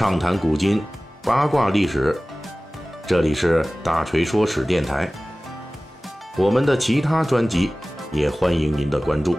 畅谈古今，八卦历史。这里是大锤说史电台。我们的其他专辑也欢迎您的关注。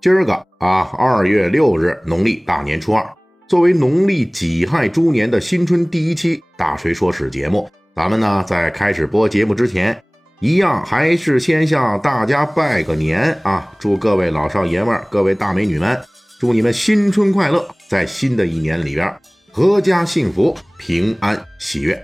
今儿个啊，二月六日，农历大年初二，作为农历己亥猪年的新春第一期大锤说史节目，咱们呢在开始播节目之前。一样还是先向大家拜个年啊！祝各位老少爷们儿、各位大美女们，祝你们新春快乐，在新的一年里边阖家幸福、平安喜悦。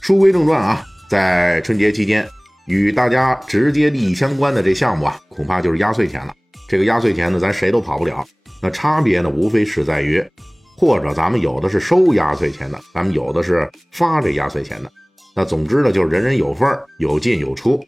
书归正传啊，在春节期间与大家直接利益相关的这项目啊，恐怕就是压岁钱了。这个压岁钱呢，咱谁都跑不了。那差别呢，无非是在于，或者咱们有的是收压岁钱的，咱们有的是发这压岁钱的。那总之呢，就是人人有份儿，有进有出。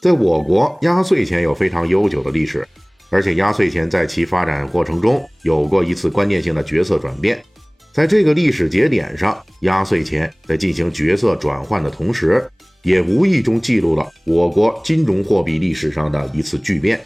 在我国，压岁钱有非常悠久的历史，而且压岁钱在其发展过程中有过一次关键性的角色转变。在这个历史节点上，压岁钱在进行角色转换的同时，也无意中记录了我国金融货币历史上的一次巨变。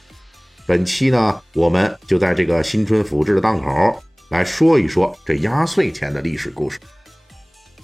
本期呢，我们就在这个新春福至的档口来说一说这压岁钱的历史故事。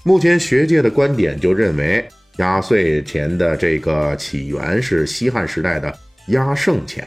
目前学界的观点就认为，压岁钱的这个起源是西汉时代的压胜钱。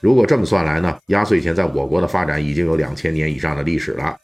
如果这么算来呢，压岁钱在我国的发展已经有两千年以上的历史了。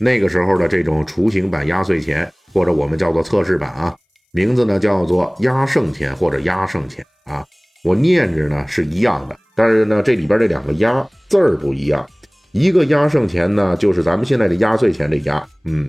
那个时候的这种雏形版压岁钱，或者我们叫做测试版啊，名字呢叫做压胜钱或者压胜钱啊。我念着呢是一样的，但是呢这里边这两个压字儿不一样。一个压胜钱呢就是咱们现在的压岁钱的压，嗯。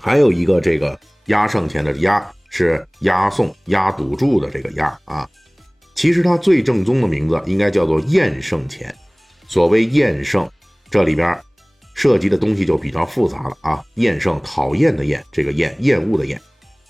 还有一个这个压圣钱的压是押送、押赌注的这个押啊，其实它最正宗的名字应该叫做厌胜钱。所谓厌胜，这里边涉及的东西就比较复杂了啊。厌胜，讨厌的厌，这个厌，厌恶的厌。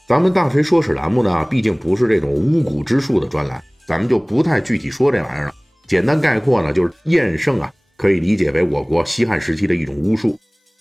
咱们大锤说史栏目呢，毕竟不是这种巫蛊之术的专栏，咱们就不太具体说这玩意儿了。简单概括呢，就是厌胜啊，可以理解为我国西汉时期的一种巫术。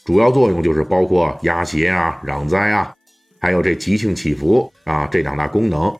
主要作用就是包括压邪啊、攘灾啊，还有这吉庆祈福啊这两大功能。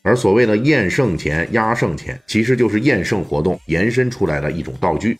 而所谓的验圣钱、压圣钱，其实就是验圣活动延伸出来的一种道具。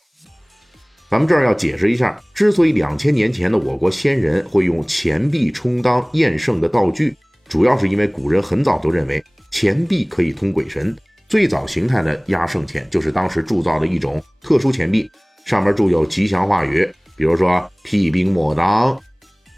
咱们这儿要解释一下，之所以两千年前的我国先人会用钱币充当验圣的道具，主要是因为古人很早就认为钱币可以通鬼神。最早形态的压圣钱就是当时铸造的一种特殊钱币，上面铸有吉祥话语。比如说“屁兵莫当”“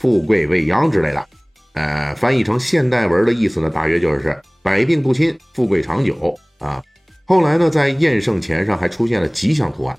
富贵未央”之类的，呃，翻译成现代文的意思呢，大约就是“百病不侵，富贵长久”啊。后来呢，在验圣钱上还出现了吉祥图案，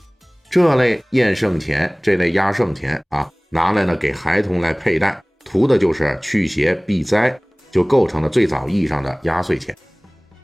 这类验圣钱、这类压圣钱啊，拿来呢给孩童来佩戴，图的就是驱邪避灾，就构成了最早意义上的压岁钱。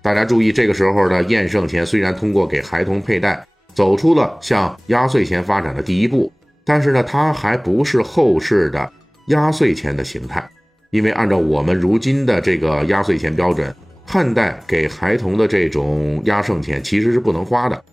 大家注意，这个时候的验圣钱虽然通过给孩童佩戴，走出了向压岁钱发展的第一步。但是呢，它还不是后世的压岁钱的形态，因为按照我们如今的这个压岁钱标准，汉代给孩童的这种压胜钱其实是不能花的。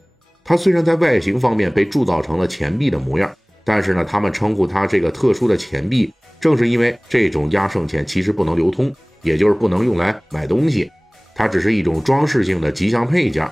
它虽然在外形方面被铸造成了钱币的模样，但是呢，他们称呼它这个特殊的钱币，正是因为这种压胜钱其实不能流通，也就是不能用来买东西，它只是一种装饰性的吉祥配件。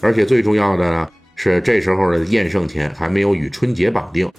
而且最重要的呢，是这时候的验胜钱还没有与春节绑定。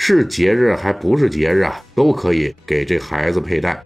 是节日还不是节日啊，都可以给这孩子佩戴。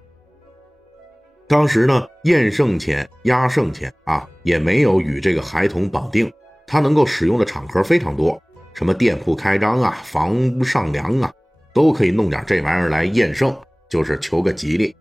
当时呢，验圣钱、压圣钱啊，也没有与这个孩童绑定，他能够使用的场合非常多，什么店铺开张啊、房屋上梁啊，都可以弄点这玩意儿来验圣，就是求个吉利。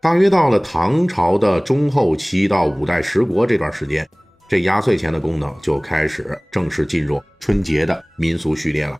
大约到了唐朝的中后期到五代十国这段时间，这压岁钱的功能就开始正式进入春节的民俗序列了。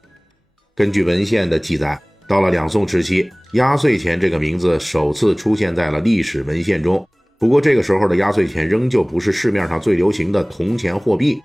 根据文献的记载，到了两宋时期，压岁钱这个名字首次出现在了历史文献中。不过，这个时候的压岁钱仍旧不是市面上最流行的铜钱货币。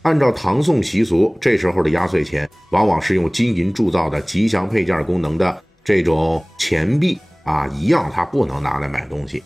按照唐宋习俗，这时候的压岁钱往往是用金银铸造的吉祥配件功能的这种钱币啊，一样它不能拿来买东西。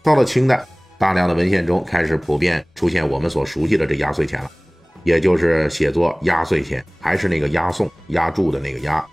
到了清代，大量的文献中开始普遍出现我们所熟悉的这压岁钱了。也就是写作压岁钱，还是那个押送、押注的那个押。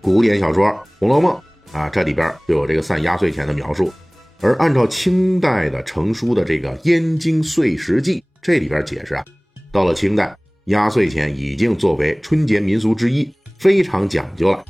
古典小说《红楼梦》啊，这里边就有这个散压岁钱的描述。而按照清代的成书的这个《燕京岁时记》，这里边解释啊，到了清代，压岁钱已经作为春节民俗之一，非常讲究了。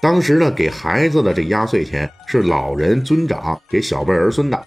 当时呢，给孩子的这压岁钱是老人尊长给小辈儿孙的。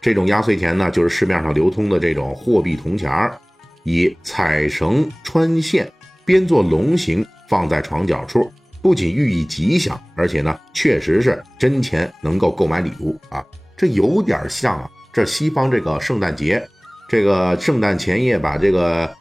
这种压岁钱呢，就是市面上流通的这种货币铜钱儿，以彩绳穿线编作龙形，放在床角处，不仅寓意吉祥，而且呢，确实是真钱能够购买礼物啊。这有点像啊，这西方这个圣诞节，这个圣诞前夜把这个。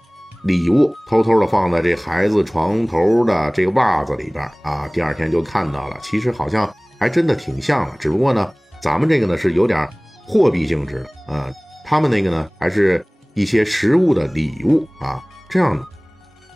礼物偷偷的放在这孩子床头的这个袜子里边啊，第二天就看到了。其实好像还真的挺像的，只不过呢，咱们这个呢是有点货币性质的啊，他们那个呢还是一些实物的礼物啊，这样的。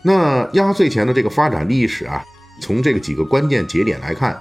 那压岁钱的这个发展历史啊，从这个几个关键节点来看，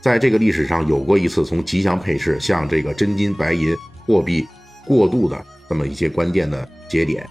在这个历史上有过一次从吉祥配饰向这个真金白银货币过渡的这么一些关键的节点。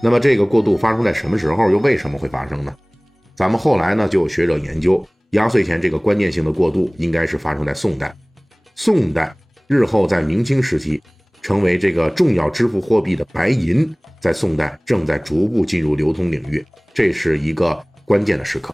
那么这个过渡发生在什么时候？又为什么会发生呢？咱们后来呢就有学者研究，压岁钱这个关键性的过渡应该是发生在宋代。宋代日后在明清时期，成为这个重要支付货币的白银，在宋代正在逐步进入流通领域，这是一个关键的时刻。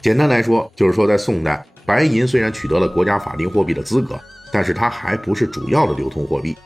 简单来说，就是说在宋代，白银虽然取得了国家法定货币的资格，但是它还不是主要的流通货币。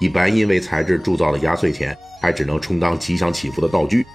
以白银为材质铸造的压岁钱，还只能充当吉祥祈福的道具，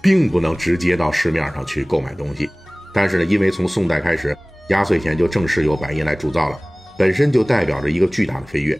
并不能直接到市面上去购买东西。但是呢，因为从宋代开始，压岁钱就正式由白银来铸造了，本身就代表着一个巨大的飞跃。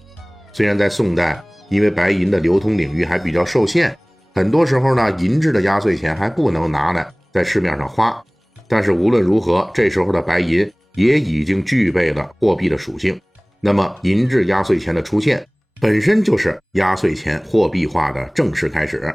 虽然在宋代，因为白银的流通领域还比较受限，很多时候呢，银质的压岁钱还不能拿来在市面上花。但是无论如何，这时候的白银也已经具备了货币的属性。那么，银质压岁钱的出现。本身就是压岁钱货币化的正式开始。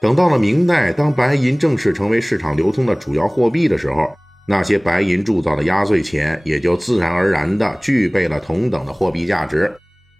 等到了明代，当白银正式成为市场流通的主要货币的时候，那些白银铸造的压岁钱也就自然而然地具备了同等的货币价值。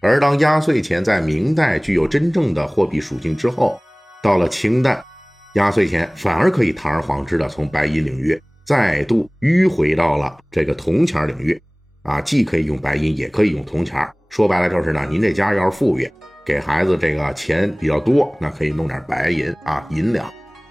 而当压岁钱在明代具有真正的货币属性之后，到了清代，压岁钱反而可以堂而皇之地从白银领域再度迂回到了这个铜钱领域。啊，既可以用白银，也可以用铜钱。说白了就是呢，您这家要是富裕，给孩子这个钱比较多，那可以弄点白银啊银两。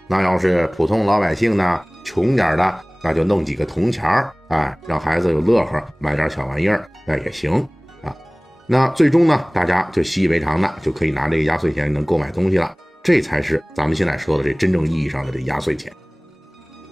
那要是普通老百姓呢，穷点的，那就弄几个铜钱儿，哎，让孩子有乐呵，买点小玩意儿，那也行啊。那最终呢，大家就习以为常的，就可以拿这个压岁钱能购买东西了。这才是咱们现在说的这真正意义上的这压岁钱。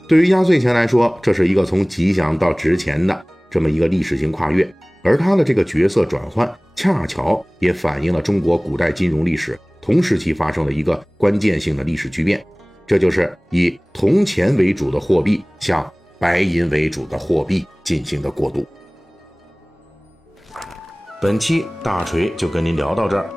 对于压岁钱来说，这是一个从吉祥到值钱的这么一个历史性跨越。而它的这个角色转换，恰巧也反映了中国古代金融历史同时期发生的一个关键性的历史巨变，这就是以铜钱为主的货币向白银为主的货币进行的过渡。本期大锤就跟您聊到这儿，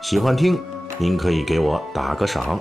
喜欢听您可以给我打个赏。